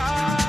star.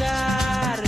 प्यार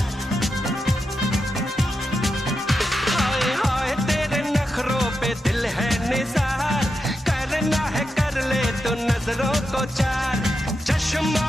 हाय हाय, तेरे नखरों पे दिल है निसार। करना है कर ले तो नज़रों को चार। चश्मा